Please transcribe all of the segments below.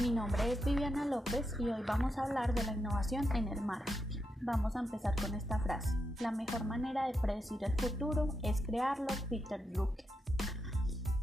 Mi nombre es Viviana López y hoy vamos a hablar de la innovación en el marketing. Vamos a empezar con esta frase. La mejor manera de predecir el futuro es crearlo, Peter Drucker.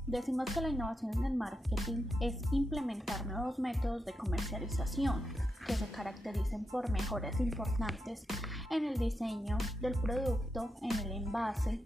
Decimos que la innovación en el marketing es implementar nuevos métodos de comercialización que se caractericen por mejoras importantes en el diseño del producto, en el envase,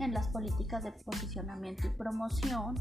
en las políticas de posicionamiento y promoción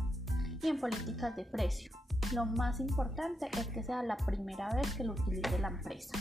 y en políticas de precio lo más importante es que sea la primera vez que lo utilice la empresa.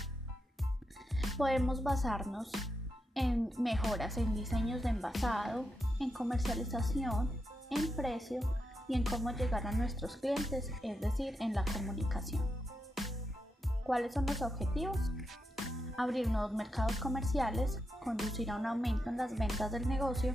Podemos basarnos en mejoras en diseños de envasado, en comercialización, en precio y en cómo llegar a nuestros clientes, es decir, en la comunicación. ¿Cuáles son los objetivos? Abrir nuevos mercados comerciales, conducir a un aumento en las ventas del negocio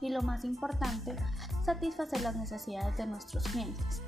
y lo más importante, satisfacer las necesidades de nuestros clientes.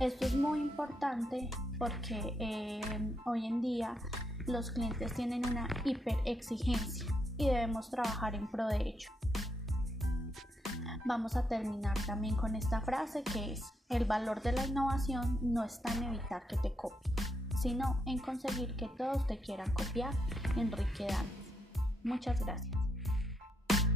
Esto es muy importante porque eh, hoy en día los clientes tienen una hiper exigencia y debemos trabajar en pro de ello. Vamos a terminar también con esta frase que es, el valor de la innovación no está en evitar que te copien, sino en conseguir que todos te quieran copiar, Enrique Danes. Muchas gracias.